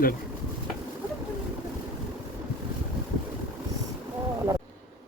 ਲੈ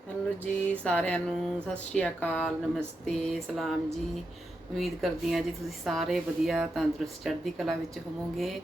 ਹੈਲੋ ਜੀ, ਸਾਰਿਆਂ ਨੂੰ ਸਤਿ ਸ਼੍ਰੀ ਅਕਾਲ, ਨਮਸਤੇ, ਸਲਾਮ ਜੀ। ਉਮੀਦ ਕਰਦੀ ਹਾਂ ਜੀ ਤੁਸੀਂ ਸਾਰੇ ਵਧੀਆ, ਤੰਦਰੁਸਤ, ਚੜ੍ਹਦੀ ਕਲਾ ਵਿੱਚ ਹੋਵੋਗੇ।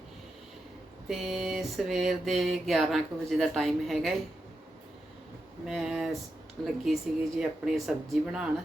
ਤੇ ਸਵੇਰ ਦੇ 11 ਕੁ ਵਜੇ ਦਾ ਟਾਈਮ ਹੈਗਾ ਏ। ਮੈਂ ਲੱਗੀ ਸੀਗੀ ਜੀ ਆਪਣੀ ਸਬਜ਼ੀ ਬਣਾਉਣ।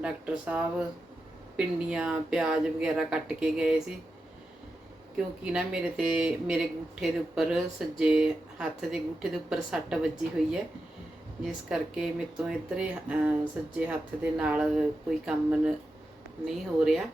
ਡਾਕਟਰ ਸਾਹਿਬ ਪਿੰਡੀਆਂ ਪਿਆਜ਼ ਵਗੈਰਾ ਕੱਟ ਕੇ ਗਏ ਸੀ। ਕਿਉਂਕਿ ਨਾ ਮੇਰੇ ਤੇ, ਮੇਰੇ ਗੁੱਠੇ ਦੇ ਉੱਪਰ ਸੱਜੇ ਹੱਥ ਦੇ ਗੁੱਠੇ ਦੇ ਉੱਪਰ ਸੱਟ ਵੱਜੀ ਹੋਈ ਹੈ। ਜਿਸ ਕਰਕੇ ਮੇਰੇ ਤੋਂ ਇੱਧਰੇ ਸੱਜੇ ਹੱਥ ਦੇ ਨਾਲ ਕੋਈ ਕੰਮ ਨਹੀਂ ਹੋ ਰਿਹਾ।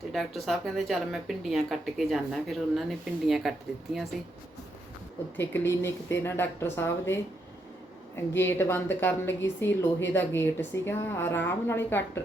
ਤੇ ਡਾਕਟਰ ਸਾਹਿਬ ਕਹਿੰਦੇ, ਚੱਲ ਮੈਂ ਭਿੰਡੀਆਂ ਕੱਟ ਕੇ ਜਾਣਾ ਫਿਰ ਉਹਨਾਂ ਨੇ ਭਿੰਡੀਆਂ ਕੱਟ ਦਿੱਤੀਆਂ ਸੀ। ਉੱਥੇ ਕਲੀਨਿਕ ਤੇ ਨਾ ਡਾਕਟਰ ਸਾਹਿਬ ਦੇ ਗੇਟ ਬੰਦ ਕਰਨ ਲੱਗੀ ਸੀ। ਲੋਹੇ ਦਾ ਗੇਟ ਸੀਗਾ। ਆਰਾਮ ਨਾਲ ਹੀ ਕੱਟ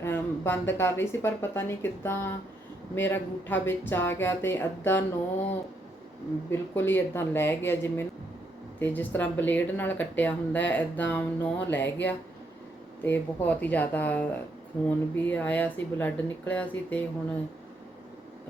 ਬੰਦ ਕਰ ਰਹੀ ਸੀ, ਪਰ ਪਤਾ ਨਹੀਂ ਕਿੱਦਾਂ ਮੇਰਾ ਗੂਠਾ ਵਿੱਚ ਆ ਗਿਆ ਤੇ ਅੱਧਾ ਨੋ ਬਿਲਕੁਲ ਹੀ ਇਦਾਂ ਲੈ ਗਿਆ ਜਿਵੇਂ ਤੇ ਜਿਸ ਤਰ੍ਹਾਂ ਬਲੇਡ ਨਾਲ ਕੱਟਿਆ ਹੁੰਦਾ ਹੈ ਇਦਾਂ ਨੋ ਲੈ ਗਿਆ ਤੇ ਬਹੁਤ ਹੀ ਜ਼ਿਆਦਾ ਖੂਨ ਵੀ ਆਇਆ ਸੀ ਬਲੱਡ ਨਿਕਲਿਆ ਸੀ ਤੇ ਹੁਣ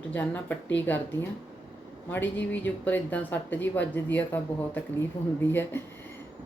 ਰੋਜ਼ਾਨਾ ਪੱਟੀ ਕਰਦੀ ਆ ਮਾੜੀ ਜੀ ਵੀ ਜੇ ਉੱਪਰ ਇਦਾਂ ਸੱਟ ਜੀ ਵੱਜਦੀ ਆ ਤਾਂ ਬਹੁਤ ਤਕਲੀਫ ਹੁੰਦੀ ਹੈ।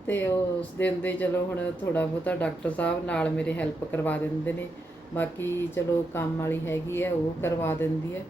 ਤੇ ਉਸ ਦਿਨ ਦੇ ਚਲੋ ਹੁਣ ਥੋੜਾ ਬਹੁਤਾ ਡਾਕਟਰ ਸਾਹਿਬ ਨਾਲ ਮੇਰੇ ਹੈਲਪ ਕਰਵਾ ਦਿੰਦੇ ਨੇ। ਬਾਕੀ ਚਲੋ ਕੰਮ ਵਾਲੀ ਹੈਗੀ ਹੈ ਉਹ ਕਰਵਾ ਦਿੰਦੀ ਹੈ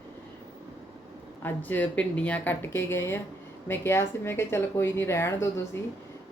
ਅੱਜ ਭਿੰਡੀਆਂ ਕੱਟ ਕੇ ਗਏ ਆ। ਮੈਂ ਕਿਹਾ ਸੀ, ਮੈਂ ਕਿਹਾ ਚੱਲ ਕੋਈ ਨਹੀਂ ਰਹਿਣ ਦਿਓ ਤੁਸੀਂ,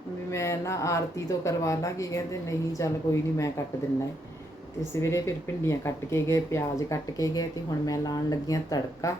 ਵੀ ਮੈਂ ਨਾ ਆਰਤੀ ਤੋਂ ਕਰਵਾ ਲਾਂਗੀ। ਕਹਿੰਦੇ ਨਹੀਂ, ਚੱਲ ਕੋਈ ਨਹੀਂ ਮੈਂ ਕੱਟ ਦਿੰਦਾ ਹੈ ਤੇ ਸਵੇਰੇ ਫਿਰ ਭਿੰਡੀਆਂ ਕੱਟ ਕੇ ਗਏ, ਪਿਆਜ਼ ਕੱਟ ਕੇ ਗਏ ਤੇ ਹੁਣ ਮੈਂ ਲਾਉਣ ਲੱਗੀਆਂ ਤੜਕਾ।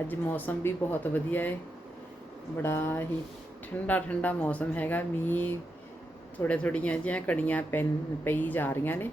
ਅੱਜ ਮੌਸਮ ਵੀ ਬਹੁਤ ਵਧੀਆ ਹੈ ਬੜਾ ਹੀ ਠੰਡਾ ਠੰਡਾ ਮੌਸਮ ਹੈਗਾ। ਮੀਂਹ ਥੋੜੇ ਥੋੜੀਆਂ ਜਿਹੀਆਂ ਕੜੀਆਂ ਪੈਨ ਪਈ ਜਾ ਰਹੀਆਂ ਨੇ।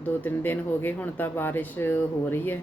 ਦੋ ਤਿੰਨ ਦਿਨ ਹੋ ਗਏ, ਹੁਣ ਤਾਂ ਬਾਰਿਸ਼ ਹੋ ਰਹੀ ਹੈ।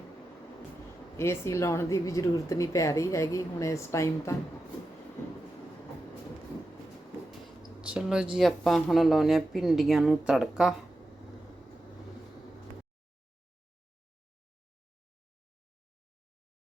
ਏਸੀ ਲਾਉਣ ਦੀ ਵੀ ਜ਼ਰੂਰਤ ਨਹੀਂ ਪੈ ਰਹੀ ਹੈਗੀ ਹੁਣ ਇਸ ਟਾਈਮ ਤਾਂ। ਚਲੋ ਜੀ, ਆਪਾਂ ਹੁਣ ਲਾਉਨੇ ਆ ਭਿੰਡੀਆਂ ਨੂੰ ਤੜਕਾ।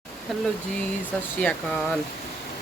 ਹੈਲੋ ਜੀ, ਸਤਿ ਸ਼੍ਰੀ ਅਕਾਲ।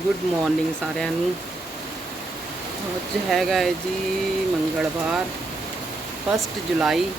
ਗੁੱਡ ਮਾਰਨਿੰਗ ਸਾਰਿਆਂ ਨੂੰ। ਅੱਜ ਹੈਗਾ ਹੈ ਜੀ ਮੰਗਲਵਾਰ 1 ਜੁਲਾਈ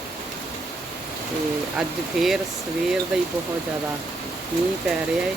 ਤੇ ਅੱਜ ਫੇਰ ਸਵੇਰ ਦਾ ਹੀ ਬਹੁਤ ਜ਼ਿਆਦਾ ਮੀਂਹ ਪੈ ਰਿਹਾ ਹੈ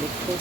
ਦੇਖੋ।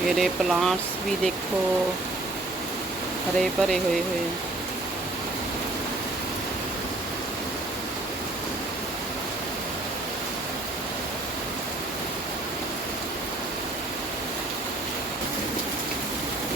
ਮੇਰੇ ਪਲਾਂਟਸ ਵੀ ਦੇਖੋ, ਹਰੇ ਭਰੇ ਹੋਏ ਹੋਏ ਆ।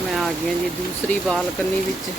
ਮੈਂ ਆ ਗਈ ਜੀ ਦੂਸਰੀ ਬਾਲਕਨੀ ਵਿੱਚ।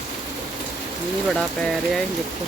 ਮੀਂਹ ਬੜਾ ਪੈ ਰਿਹਾ ਹੈ ਦੇਖੋ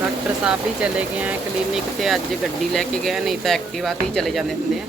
ਡਾਕਟਰ ਸਾਹਿਬ ਵੀ ਚਲੇ ਗਏ ਆ ਕਲੀਨਿਕ ਤੇ ਅੱਜ ਗੱਡੀ ਲੈ ਕੇ ਗਏ ਨਹੀਂ ਤਾਂ ਐਕਟਿਵਾ ਤੇ ਹੀ ਚਲੇ ਜਾਂਦੇ ਹੁੰਦੇ ਆ।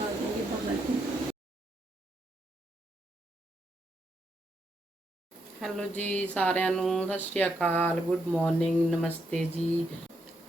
ਹੈਲੋ ਜੀ, ਸਾਰਿਆਂ ਨੂੰ ਸਤਿ ਸ਼੍ਰੀ ਅਕਾਲ ਗੁੱਡ ਮਾਰਨਿੰਗ ਨਮਸਤੇ ਜੀ।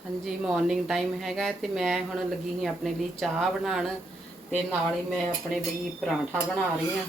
ਹਾਂਜੀ ਮਾਰਨਿੰਗ ਟਾਈਮ ਹੈਗਾ ਤੇ ਮੈਂ ਹੁਣ ਲੱਗੀ ਸੀ ਆਪਣੇ ਲਈ ਚਾਹ ਬਣਾਉਣ ਤੇ ਨਾਲ ਹੀ ਮੈਂ ਆਪਣੇ ਲਈ ਪਰਾਂਠਾ ਬਣਾ ਰਹੀ ਹਾਂ।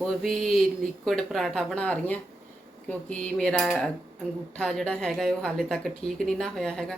ਉਹ ਵੀ ਲਿਕੁਇਡ ਪਰਾਂਠਾ ਬਣਾ ਰਹੀ ਹਾਂ। ਕਿਉਂਕਿ ਮੇਰਾ ਅੰਗੂਠਾ ਜਿਹੜਾ ਹੈਗਾ ਉਹ ਹਾਲੇ ਤੱਕ ਠੀਕ ਨਹੀਂ ਨਾ ਹੋਇਆ ਹੈਗਾ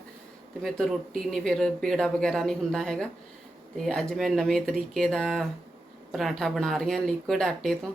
ਤੇ ਮੇਰੇ ਤੋਂ ਰੋਟੀ ਨਹੀਂ, ਫਿਰ ਪੇੜਾ ਵਗੈਰਾ ਨਹੀਂ ਹੁੰਦਾ ਹੈਗਾ। ਤੇ ਅੱਜ ਮੈਂ ਨਵੇਂ ਤਰੀਕੇ ਦਾ ਪਰਾਂਠਾ ਬਣਾ ਰਹੀ ਹਾਂ ਲਿਕੁਇਡ ਆਟੇ ਤੋਂ,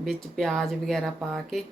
ਵਿੱਚ ਪਿਆਜ਼ ਵਗੈਰਾ ਪਾ ਕੇ।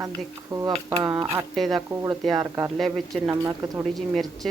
ਆ ਦੇਖੋ, ਆਪਾਂ ਆਟੇ ਦਾ ਘੋਲ ਤਿਆਰ ਕਰ ਲਿਆ, ਵਿੱਚ ਨਮਕ ਥੋੜੀ ਜੀ ਮਿਰਚ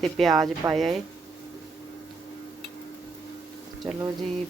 ਤੇ ਪਿਆਜ਼ ਪਾਇਆ ਏ। ਚਲੋ ਜੀ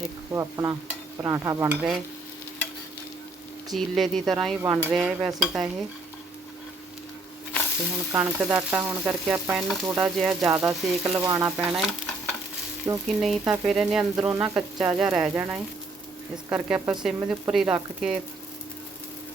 ਦੇਖੋ ਆਪਣਾ ਪਰਾਂਠਾ ਬਣ ਰਿਹਾ ਹੈ। ਚੀਲੇ ਦੀ ਤਰ੍ਹਾਂ ਹੀ ਬਣ ਰਿਹਾ ਹੈ ਵੈਸੇ ਤਾਂ ਇਹ। ਤੇ ਹੁਣ ਕਣਕ ਦਾ ਆਟਾ ਹੋਣ ਕਰਕੇ ਆਪਾਂ ਇਹਨੂੰ ਥੋੜਾ ਜਿਹਾ ਜ਼ਿਆਦਾ ਸੇਕ ਲਵਾਉਣਾ ਪੈਣਾ ਹੈ। ਕਿਉਂਕਿ ਨਹੀਂ ਤਾਂ ਫਿਰ ਇਹਨੇ ਅੰਦਰੋਂ ਨਾ ਕੱਚਾ ਜਿਹਾ ਰਹਿ ਜਾਣਾ ਹੈ। ਇਸ ਕਰਕੇ ਆਪਾਂ ਸਿਮ ਦੇ ਉੱਪਰ ਹੀ ਰੱਖ ਕੇ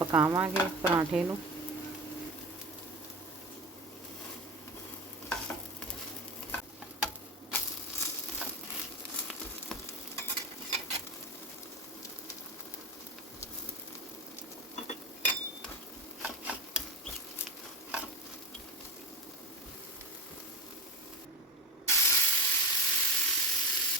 ਪਕਾਵਾਂਗੇ ਪਰਾਂਠੇ ਨੂੰ।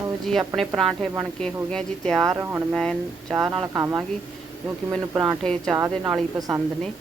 ਲਓ ਜੀ, ਆਪਣੇ ਪਰਾਂਠੇ ਬਣ ਕੇ ਹੋ ਗਏ ਜੀ, ਤਿਆਰ। ਹੁਣ ਮੈਂ ਚਾਹ ਨਾਲ ਖਾਵਾਂਗੀ, ਕਿਉਂਕਿ ਮੈਨੂੰ ਪਰਾਂਠੇ ਚਾਹ ਦੇ ਨਾਲ ਹੀ ਪਸੰਦ ਨੇ।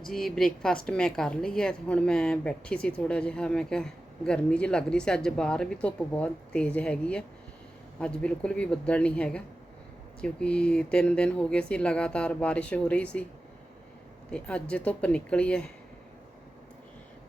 ਜੀ ਬ੍ਰੇਕਫਾਸਟ ਮੈਂ ਕਰ ਲਈ ਹੈ। ਹੁਣ ਮੈਂ ਬੈਠੀ ਸੀ ਥੋੜਾ ਜਿਹਾ, ਮੈਂ ਕਿਹਾ ਗਰਮੀ ਜਿਹੀ ਲੱਗ ਰਹੀ ਸੀ। ਅੱਜ ਬਾਹਰ ਵੀ ਧੁੱਪ ਬਹੁਤ ਤੇਜ਼ ਹੈਗੀ ਆ। ਅੱਜ ਬਿਲਕੁਲ ਵੀ ਬੱਦਲ ਨਹੀਂ ਹੈਗਾ। ਕਿਉਂਕਿ ਤਿੰਨ ਦਿਨ ਹੋ ਗਏ ਸੀ ਲਗਾਤਾਰ ਬਾਰਿਸ਼ ਹੋ ਰਹੀ ਸੀ ਤੇ ਅੱਜ ਧੁੱਪ ਨਿਕਲੀ ਹੈ।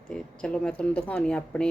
ਤੇ ਚਲੋ ਮੈਂ ਤੁਹਾਨੂੰ ਦਿਖਾਉਣੀ ਆਪਣੇ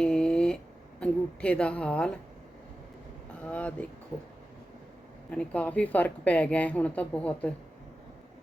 ਅੰਗੂਠੇ ਦਾ ਹਾਲ। ਆ ਦੇਖੋ ਯਾਨੀ ਕਾਫੀ ਫ਼ਰਕ ਪੈ ਗਿਆ ਹੁਣ ਤਾਂ ਬਹੁਤ।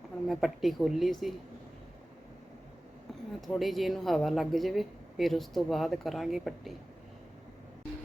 ਹੁਣ ਮੈਂ ਪੱਟੀ ਖੋਲੀ ਸੀ। ਥੋੜੀ ਜਿਹੀ ਇਹਨੂੰ ਹਵਾ ਲੱਗ ਜਾਵੇ ਫਿਰ ਉਸ ਤੋਂ ਬਾਅਦ ਕਰਾਂਗੇ ਪੱਟੀ।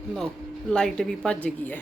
ਲਓ ਲਾਈਟ ਵੀ ਭੱਜ ਗਈ ਹੈ।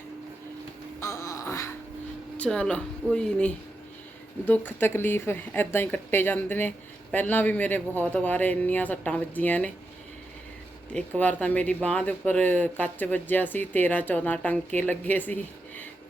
ਆਹ, ਚਲੋ, ਕੋਈ ਨਹੀਂ ਦੁੱਖ, ਤਕਲੀਫ ਐਦਾਂ ਹੀ ਕੱਟੇ ਜਾਂਦੇ ਨੇ। ਪਹਿਲਾਂ ਵੀ ਮੇਰੇ ਬਹੁਤ ਵਾਰ ਇੰਨੀਆਂ ਸੱਟਾਂ ਵੱਜੀਆਂ ਨੇ। ਇੱਕ ਵਾਰ ਤਾਂ ਮੇਰੀ ਬਾਹ ਦੇ ਉੱਪਰ ਕੱਚ ਵੱਜਿਆ ਸੀ 13 14 ਟੰਕੇ ਲੱਗੇ ਸੀ।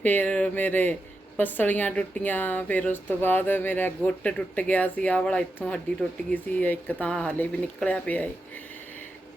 ਫਿਰ ਮੇਰੇ ਪਸਲੀਆਂ ਟੁੱਟੀਆਂ, ਫਿਰ ਉਸ ਤੋਂ ਬਾਅਦ ਮੇਰਾ ਗੁੱਟ ਟੁੱਟ ਗਿਆ ਸੀ। ਆਹ ਵਾਲਾ ਇੱਥੋਂ ਹੱਡੀ ਟੁੱਟ ਗਈ ਸੀ, ਇੱਕ ਤਾਂ ਹਾਲੇ ਵੀ ਨਿਕਲਿਆ ਪਿਆ ਏ।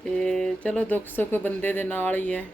ਤੇ ਚਲੋ, ਦੁੱਖ, ਸੁੱਖ ਬੰਦੇ ਦੇ ਨਾਲ ਹੀ ਹੈ।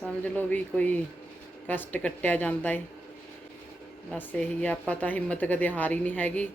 ਸਮਝ ਲਓ ਵੀ ਕੋਈ ਕਸ਼ਟ ਕੱਟਿਆ ਜਾਂਦਾ ਏ। ਬਸ ਇਹੀ ਆ, ਆਪਾਂ ਤਾਂ ਹਿੰਮਤ ਕਦੇ ਹਾਰੀ ਨਹੀਂ ਹੈਗੀ।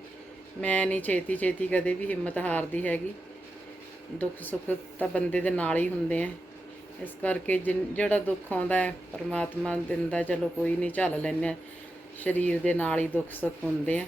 ਮੈਂ ਨਹੀਂ ਛੇਤੀ ਛੇਤੀ ਕਦੇ ਵੀ ਹਿੰਮਤ ਹਾਰਦੀ ਹੈਗੀ। ਦੁੱਖ ਸੁੱਖ ਤਾਂ ਬੰਦੇ ਦੇ ਨਾਲ ਹੀ ਹੁੰਦੇ ਆ। ਇਸ ਕਰਕੇ ਜਿਨ- ਜਿਹੜਾ ਦੁੱਖ ਆਉਂਦਾ ਹੈ ਪਰਮਾਤਮਾ ਦਿੰਦਾ ਚਲੋ ਕੋਈ ਨਹੀਂ ਝੱਲ ਲੈਂਦੇ ਸਰੀਰ ਦੇ ਨਾਲ ਹੀ ਦੁੱਖ ਸੁੱਖ ਹੁੰਦੇ ਆ।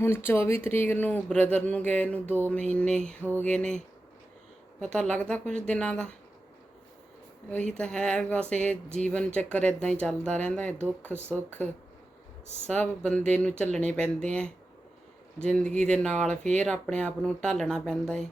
ਹੁਣ 24 ਤਰੀਕ ਨੂੰ ਬ੍ਰਦਰ ਨੂੰ ਗਏ ਨੂੰ 2 ਮਹੀਨੇ ਹੋ ਗਏ ਨੇ। ਪਤਾ ਲੱਗਦਾ ਕੁਝ ਦਿਨਾਂ ਦਾ। ਉਹੀ ਤਾਂ ਹੈ, ਬਸ ਇਹ ਜੀਵਨ ਚੱਕਰ ਇਦਾਂ ਹੀ ਚੱਲਦਾ ਰਹਿੰਦਾ ਹੈ, ਦੁੱਖ, ਸੁੱਖ ਸਭ ਬੰਦੇ ਨੂੰ ਝੱਲਣੇ ਪੈਂਦੇ ਆ ਜ਼ਿੰਦਗੀ ਦੇ ਨਾਲ ਫੇਰ ਆਪਣੇ ਆਪ ਨੂੰ ਢਾਲਣਾ ਪੈਂਦਾ ਏ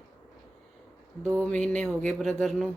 2 ਮਹੀਨੇ ਹੋ ਗਏ ਬ੍ਰਦਰ ਨੂੰ।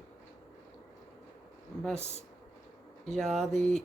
ਬਸ ਯਾਦ ਹੀ,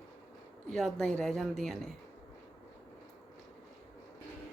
ਯਾਦਾਂ ਹੀ ਰਹਿ ਜਾਂਦੀਆਂ ਨੇ।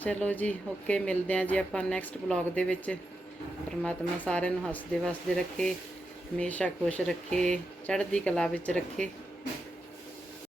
ਚਲੋ ਜੀ ਓਕੇ ਮਿਲਦੇ ਹਾਂ ਜੀ ਆਪਾਂ ਨੈਕਸਟ ਬਲੌਗ ਦੇ ਵਿੱਚ। ਪਰਮਾਤਮਾ ਸਾਰਿਆਂ ਨੂੰ ਹੱਸਦੇ ਵਸਦੇ ਰੱਖੇ। ਹਮੇਸ਼ਾ ਖੁਸ਼ ਰੱਖੇ ਚੜ੍ਹਦੀ ਕਲਾ ਵਿੱਚ ਰੱਖੇ।